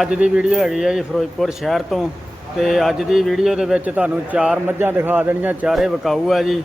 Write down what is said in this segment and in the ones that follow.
ਅੱਜ ਦੀ ਵੀਡੀਓ ਹੈਗੀ ਆ ਜੀ ਫਿਰੋਜ਼ਪੁਰ ਸ਼ਹਿਰ ਤੋਂ ਤੇ ਅੱਜ ਦੀ ਵੀਡੀਓ ਦੇ ਵਿੱਚ ਤੁਹਾਨੂੰ ਚਾਰ ਮੱਝਾਂ ਦਿਖਾ ਦੇਣੀਆਂ, ਚਾਰੇ ਵਿਕਾਊ ਆ ਜੀ।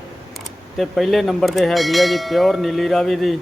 ਤੇ ਪਹਿਲੇ ਨੰਬਰ ਤੇ ਹੈਗੀ ਆ ਜੀ ਪਿਓਰ ਨੀਲੀ ਰਾਵੀ ਦੀ।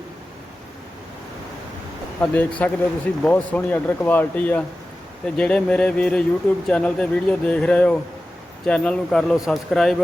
ਆ ਦੇਖ ਸਕਦੇ ਹੋ ਤੁਸੀਂ, ਬਹੁਤ ਸੋਹਣੀ ਆਰਡਰ ਕੁਆਲਿਟੀ ਆ। ਤੇ ਜਿਹੜੇ ਮੇਰੇ ਵੀਰ YouTube ਚੈਨਲ ਤੇ ਵੀਡੀਓ ਦੇਖ ਰਹੇ ਹੋ ਚੈਨਲ ਨੂੰ ਕਰ ਲਓ ਸਬਸਕ੍ਰਾਈਬ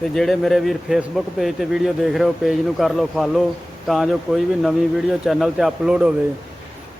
ਤੇ ਜਿਹੜੇ ਮੇਰੇ ਵੀਰ Facebook ਪੇਜ ਤੇ ਵੀਡੀਓ ਦੇਖ ਰਹੇ ਹੋ ਪੇਜ ਨੂੰ ਕਰ ਲਓ ਫਾਲੋ ਤਾਂ ਜੋ ਕੋਈ ਵੀ ਨਵੀਂ ਵੀਡੀਓ ਚੈਨਲ ਤੇ ਅਪਲੋਡ ਹੋਵੇ।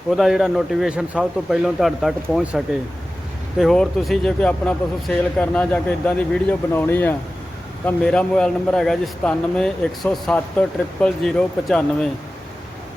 ਉਹਦਾ ਜਿਹੜਾ ਨੋਟੀਫਿਕੇਸ਼ਨ ਸਭ ਤੋਂ ਪਹਿਲਾਂ ਤੁਹਾਡੇ ਤੱਕ ਪਹੁੰਚ ਸਕੇ। ਤੇ ਹੋਰ ਤੁਸੀਂ ਜੇ ਕੋਈ ਆਪਣਾ ਪਸ਼ੂ ਸੇਲ ਕਰਨਾ ਜਾਂ ਕੋਈ ਇਦਾਂ ਦੀ ਵੀਡੀਓ ਬਣਾਉਣੀ ਆ, ਤਾਂ ਮੇਰਾ ਮੋਬਾਈਲ ਨੰਬਰ ਹੈਗਾ ਜੀ 9710700095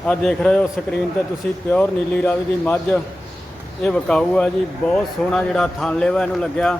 ਆ ਦੇਖ ਰਹੇ ਹੋ ਸਕਰੀਨ ਤੇ ਤੁਸੀਂ ਪਿਓਰ ਨੀਲੀ ਰਾਵੀ ਦੀ ਮੱਝ। ਇਹ ਵਿਕਾਊ ਆ ਜੀ, ਬਹੁਤ ਸੋਹਣਾ ਜਿਹੜਾ ਥਣ ਲੇਵਾ ਇਹਨੂੰ ਲੱਗਿਆ।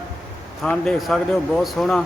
ਥਣ ਦੇਖ ਸਕਦੇ ਹੋ, ਬਹੁਤ ਸੋਹਣਾ।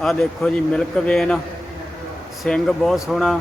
ਆ ਦੇਖੋ ਜੀ ਮਿਲਕ ਵੇਨ ਸਿੰਘ ਬਹੁਤ ਸੋਹਣਾ।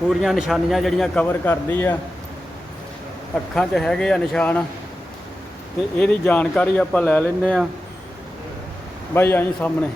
ਪੂਰੀਆਂ ਨਿਸ਼ਾਨੀਆਂ ਜਿਹੜੀਆਂ ਕਵਰ ਕਰਦੀ ਆ। ਅੱਖਾਂ 'ਚ ਹੈਗੇ ਆ ਨਿਸ਼ਾਨ ਤੇ ਇਹਦੀ ਜਾਣਕਾਰੀ ਆਪਾਂ ਲੈ ਲੈਂਦੇ ਆ ਬਾਈ ਆਈ ਸਾਹਮਣੇ।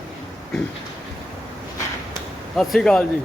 ਸਤਿ ਸ਼੍ਰੀ ਅਕਾਲ ਜੀ।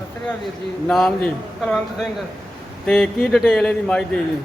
ਨਾਮ ਜੀ? ਕਲਵੰਤ ਸਿੰਘ। ਤੇ ਕੀ ਡਿਟੇਲ ਇਹਦੀ ਮੱਝ ਦੀ ਜੀ?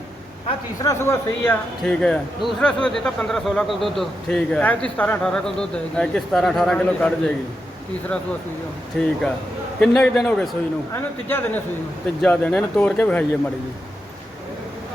ਆ ਤੀਸਰਾ ਸੂਆ ਸਹੀ ਆ। ਠੀਕ ਹੈ। ਦੂਸਰਾ ਸੂਆ ਦਿੱਤਾ 15 16 ਕਿਲੋ ਦੁੱਧ। ਠੀਕ ਹੈ। ਐ 17 18 ਕਿਲੋ ਦੁੱਧ ਹੈ ਇਹ ਕਿ 17 18 ਕਿਲੋ ਕੱਢ ਜਾਏਗੀ। ਤੀਸਰਾ ਸੂਆ ਸੂਈ ਆ। ਠੀਕ ਆ। ਕਿੰਨੇ ਦਿਨ ਹੋ ਗਏ ਸੂਈ ਨੂੰ? ਇਹਨੂੰ ਤੀਜਾ ਦਿਨ ਸੂਈ ਨੂੰ। ਤੀਜਾ ਦਿਨ। ਇਹਨੂੰ ਤੋੜ ਕੇ ਵਿਖਾਈਏ ਮੜੀ ਜੀ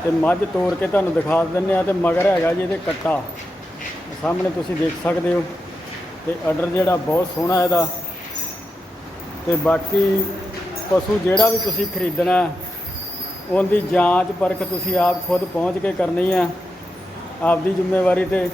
ਤੇ ਮੱਝ ਤੋੜ ਕੇ ਤੁਹਾਨੂੰ ਦਿਖਾ ਦਿੰਨੇ ਆ ਤੇ ਮਗਰ ਹੈਗਾ ਜੀ ਇਹਦੇ ਕੱਟਾ। ਸਾਹਮਣੇ ਤੁਸੀਂ ਦੇਖ ਸਕਦੇ ਹੋ। ਤੇ ਆਰਡਰ ਜਿਹੜਾ ਬਹੁਤ ਸੋਹਣਾ ਇਹਦਾ। ਤੇ ਬਾਕੀ ਪਸ਼ੂ ਜਿਹੜਾ ਵੀ ਤੁਸੀਂ ਖਰੀਦਣਾ ਉਹਦੀ ਜਾਂਚ ਪਰਖ ਤੁਸੀਂ ਆਪ ਖੁਦ ਪਹੁੰਚ ਕੇ ਕਰਨੀ ਹੈ। ਆਪਦੀ ਜ਼ਿੰਮੇਵਾਰੀ ਤੇ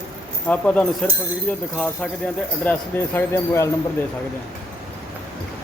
ਆਪਾਂ ਤੁਹਾਨੂੰ ਸਿਰਫ ਵੀਡੀਓ ਦਿਖਾ ਸਕਦੇ ਹਾਂ ਤੇ ਐਡਰੈਸ ਦੇ ਸਕਦੇ ਹਾਂ ਮੋਬਾਈਲ ਨੰਬਰ ਦੇ ਸਕਦੇ ਹਾਂ।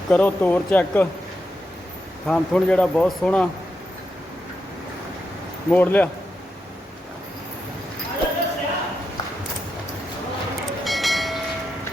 ਕਰੋ ਤੋਰ ਚੈੱਕ ਖਾਣ ਥੁਣ ਜਿਹੜਾ ਬਹੁਤ ਸੋਹਣਾ। ਮੋੜ ਲਿਆ।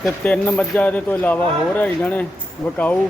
ਤੇ ਤਿੰਨ ਮੱਝਾਂ ਇਹਦੇ ਤੋਂ ਇਲਾਵਾ ਹੋਰ ਹੈਗੀਆਂ ਜਾਣੇ, ਵਿਕਾਊ।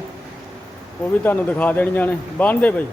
ਉਹ ਵੀ ਤੁਹਾਨੂੰ ਦਿਖਾ ਦੇਣੀਆਂ ਨੇ ਬੰਨ ਬਈ।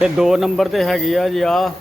ਤੇ ਦੋ ਨੰਬਰ ਤੇ ਹੈਗੀ ਆ ਜੀ ਆ।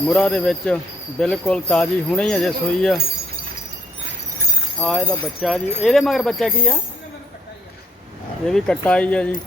ਮੁਰਾ ਦੇ ਵਿੱਚ ਬਿਲਕੁਲ ਤਾਜੀ ਹੁਣੇ ਹੀ ਅਜੇ ਸੂਈ ਆ। ਆ ਇਹਦਾ ਬੱਚਾ ਜੀ। ਇਹਦੇ ਮਗਰ ਬੱਚਾ ਕੀ ਆ? ਇਹ ਵੀ ਕੱਟਾ ਹੀ ਆ ਜੀ।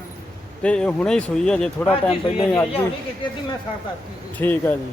ਤੇ ਇਹ ਹੁਣੇ ਹੀ ਸੂਈ ਆ ਜੇ ਥੋੜਾ ਟਾਈਮ ਪਹਿਲਾਂ ਹੀ ਅੱਜ ਹੀ। ਕੀਤੀ ਅੱਧੀ ਮੈਂ ਸਾਫ਼ ਕਰਤੀ ਸੀ ਠੀਕ ਆ ਜੀ।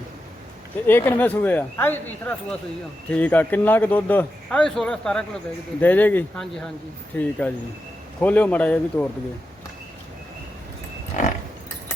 ਤੇ ਇਹ ਕਿੰਨੇ ਸੂਏ ਆ? ਆ ਵੀ ਤੀਸਰਾ ਸੂਆ ਸਹੀ ਆ। ਠੀਕ ਆ ਕਿੰਨਾ ਕੁ ਦੁੱਧ? ਆ ਵੀ 16 17 ਕਿਲੋ ਦੇ ਦੇ। ਜੇਗੀ ਹਾਂਜੀ ਹਾਂਜੀ। ਠੀਕ ਆ ਜੀ। ਖੋਲਿਓ ਮੜਾ ਇਹ ਵੀ ਤੋੜ ਦਈਏ।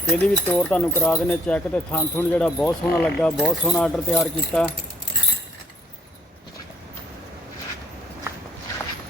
ਇਹਦੀ ਵੀ ਤੋੜ ਤੁਹਾਨੂੰ ਕਰਾ ਦਿੰਨੇ ਚੈੱਕ ਤੇ ਥਣ ਥੁਣ ਜਿਹੜਾ ਬਹੁਤ ਸੋਹਣਾ ਲੱਗਾ ਬਹੁਤ ਸੋਹਣਾ ਆਰਡਰ ਤਿਆਰ ਕੀਤਾ।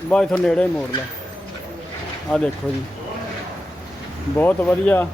ਬਾ ਇਥੋਂ ਨੇੜੇ ਹੀ ਮੋੜ ਲੈ ਆ ਦੇਖੋ ਜੀ। ਬਹੁਤ ਵਧੀਆ।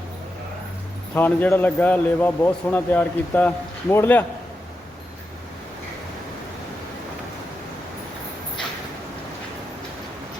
ਥਣ ਜਿਹੜਾ ਲੱਗਾ, ਲੇਵਾ ਬਹੁਤ ਸੋਹਣਾ ਤਿਆਰ ਕੀਤਾ। ਮੋੜ ਲਿਆ।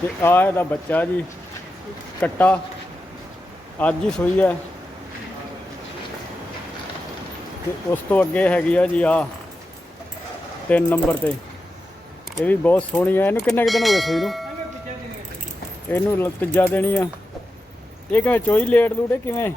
ਤੇ ਆ ਇਹਦਾ ਬੱਚਾ ਜੀ, ਕੱਟਾ। ਅੱਜ ਹੀ ਸੋਈ ਹੈ। ਤੇ ਉਸ ਤੋਂ ਅੱਗੇ ਹੈਗੀ ਆ ਜੀ ਆ ਤਿੰਨ ਨੰਬਰ ਤੇ। ਇਹ ਵੀ ਬਹੁਤ ਸੋਹਣੀ ਆ। ਇਹਨੂੰ ਕਿੰਨੇ ਕੁ ਦਿਨ ਹੋ ਗਏ ਸੋਈ ਨੂੰ? ਇਹਨੂੰ ਤੀਜਾ ਦੇਣੀ ਆ। ਇਹ ਕਿਵੇਂ ਚੋਈ ਲੇਟ ਲੂਟੇ ਕਿਵੇਂ?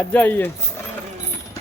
ਅੱਜ ਆਈ ਏ।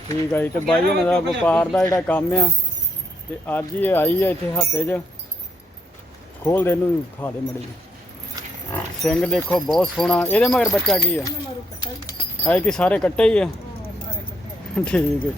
ਠੀਕ ਆ ਜੀ, ਤੇ ਬਾਈ ਉਹਨਾਂ ਦਾ ਵਪਾਰ ਦਾ ਜਿਹੜਾ ਕੰਮ ਆ, ਤੇ ਅੱਜ ਹੀ ਆਈ ਆ ਇੱਥੇ ਹੱਤੇ 'ਚ। ਖੋਲ ਦੇ ਇਹਨੂੰ, ਖਾ ਦੇ ਮੜੀ ਸਿੰਘ ਦੇਖੋ, ਬਹੁਤ ਸੋਹਣਾ। ਇਹਦੇ ਮਗਰ ਬੱਚਾ ਕੀ ਆ? ਹੈ ਕਿ ਸਾਰੇ ਕੱਟੇ ਹੀ ਆ? ਠੀਕ ਹੈ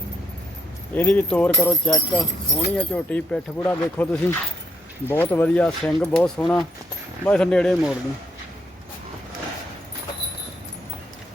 ਇਹਦੀ ਵੀ ਤੋਰ ਕਰੋ ਚੈੱਕ। ਸੋਹਣੀ ਆ ਝੋਟੀ, ਪਿੱਠ ਪੂੜਾ ਦੇਖੋ ਤੁਸੀਂ। ਬਹੁਤ ਵਧੀਆ, ਸਿੰਘ ਬਹੁਤ ਸੋਹਣਾ। ਬਸ ਨੇੜੇ ਮੋੜ ਦੂੰ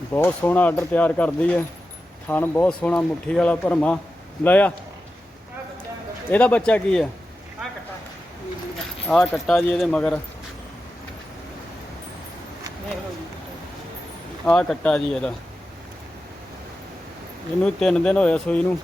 ਬਹੁਤ ਸੋਹਣਾ ਆਰਡਰ ਤਿਆਰ ਕਰਦੀ ਹੈ। ਥਣ ਬਹੁਤ ਸੋਹਣਾ ਮੁੱਠੀ ਵਾਲਾ ਭਰਮਾ। ਲੈ ਆ। ਇਹਦਾ ਬੱਚਾ ਕੀ ਹੈ? ਆ ਕੱਟਾ ਆਹ ਕੱਟਾ ਜੀ ਇਹਦੇ ਮਗਰ। ਆਹ ਕੱਟਾ ਜੀ ਇਹਦਾ। ਇਹਨੂੰ 3 ਦਿਨ ਹੋਏ ਸੂਈ ਨੂੰ।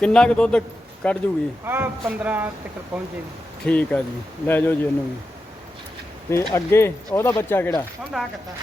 ਕਿੰਨਾ ਕੁ ਦੁੱਧ ਕੱਢ ਜੂਗੀ? ਆ 15 ਤੱਕ ਪਹੁੰਚ ਜੇਗੀ ਠੀਕ ਆ ਜੀ। ਲੈ ਜਾਓ ਜੀ ਇਹਨੂੰ ਵੀ। ਤੇ ਅੱਗੇ ਉਹਦਾ ਬੱਚਾ ਕਿਹੜਾ? ਹੁੰਦਾ ਆ ਕੱਟਾ।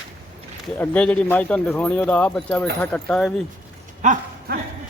ਤੇ ਅੱਗੇ ਜਿਹੜੀ ਮੱਝ ਤੁਹਾਨੂੰ ਦਿਖਾਉਣੀ ਉਹਦਾ ਆਹ ਬੱਚਾ ਬੈਠਾ ਕੱਟਾ ਹੈ ਵੀ।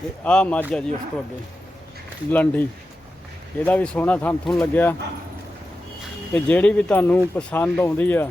ਤੇ ਆਹ ਮੱਝ ਆ ਜੀ ਉਸ ਤੋਂ ਅੱਗੇ ਲੰਡੀ ਇਹਦਾ ਵੀ ਸੋਹਣਾ ਥਣ ਥੁਣ ਲੱਗਿਆ। ਤੇ ਜਿਹੜੀ ਵੀ ਤੁਹਾਨੂੰ ਪਸੰਦ ਆਉਂਦੀ ਆ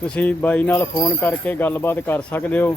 ਤੁਸੀਂ ਬਾਈ ਨਾਲ ਫੋਨ ਕਰਕੇ ਗੱਲਬਾਤ ਕਰ ਸਕਦੇ ਹੋ।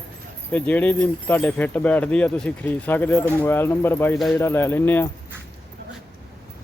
ਤੇ ਜਿਹੜੀ ਵੀ ਤੁਹਾਡੇ ਫਿੱਟ ਬੈਠਦੀ ਆ ਤੁਸੀਂ ਖਰੀਦ ਸਕਦੇ ਹੋ ਤੇ ਮੋਬਾਈਲ ਨੰਬਰ ਬਾਈ ਦਾ ਜਿਹੜਾ ਲੈ ਲੈਨੇ ਆ।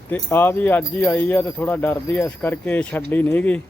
ਤੇ ਆ ਵੀ ਅੱਜ ਹੀ ਆਈ ਆ ਤੇ ਥੋੜਾ ਡਰਦੀ ਆ ਇਸ ਕਰਕੇ ਛੱਡੀ ਨਹੀਂ ਗਈ।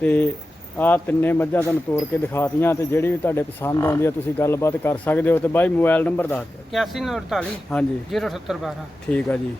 ਤੇ ਆ ਤਿੰਨੇ ਮੱਝਾਂ ਤੁਹਾਨੂੰ ਤੋੜ ਕੇ ਦਿਖਾਤੀਆਂ ਤੇ ਜਿਹੜੀ ਵੀ ਤੁਹਾਡੇ ਪਸੰਦ ਆਉਂਦੀ ਆ ਤੁਸੀਂ ਗੱਲਬਾਤ ਕਰ ਸਕਦੇ ਹੋ ਤੇ ਬਾਈ ਮੋਬਾਈਲ ਨੰਬਰ ਦੱਸ ਦਿਓ। 8148 ਹਾਂਜੀ। 07012 ਠੀਕ ਆ ਜੀ।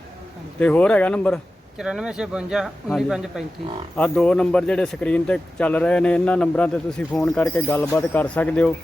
ਤੇ ਹੋਰ ਹੈਗਾ ਨੰਬਰ? 9452 19535 ਆ ਦੋ ਨੰਬਰ ਜਿਹੜੇ ਸਕਰੀਨ ਤੇ ਚੱਲ ਰਹੇ ਨੇ ਇਹਨਾਂ ਨੰਬਰਾਂ ਤੇ ਤੁਸੀਂ ਫੋਨ ਕਰਕੇ ਗੱਲਬਾਤ ਕਰ ਸਕਦੇ ਹੋ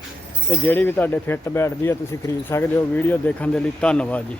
ਤੇ ਜਿਹੜੀ ਵੀ ਤੁਹਾਡੇ ਫਿੱਟ ਬੈਠਦੀ ਆ ਤੁਸੀਂ ਖਰੀਦ ਸਕਦੇ ਹੋ। ਵੀਡੀਓ ਦੇਖਣ ਦੇ ਲਈ ਧੰਨਵਾਦ ਜੀ।